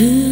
Mm-hmm.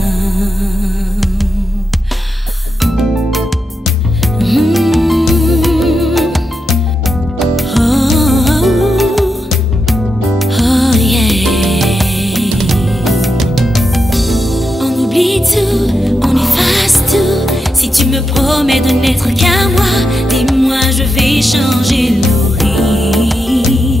Me promets de n'être qu'à moi, dis-moi, je vais changer nos riz.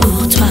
Pour toi,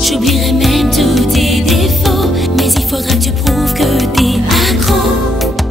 j'oublierai même tous tes défauts. Mais il faudra que tu prouves que t'es accro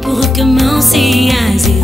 pour recommencer à zéro.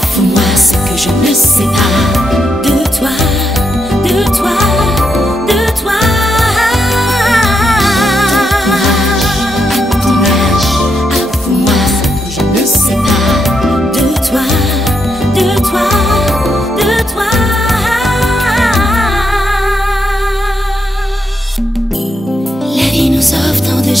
Hmm,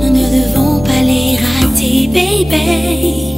nous ne devons pas les rater, baby.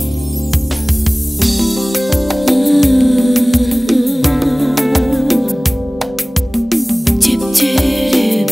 Tup, tup,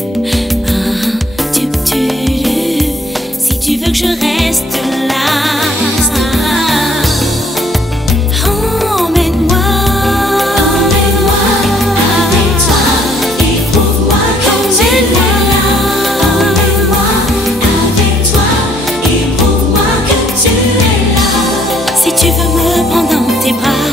ah, tup, tup. Si tu veux que je reste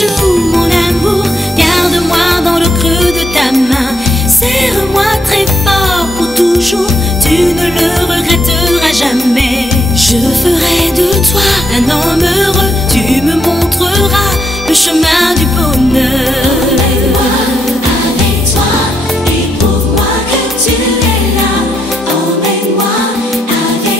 bijou, mon amour. Garde-moi dans le creux de ta main. Serre-moi très fort pour toujours. Tu ne le regretteras jamais. Je ferai de toi un homme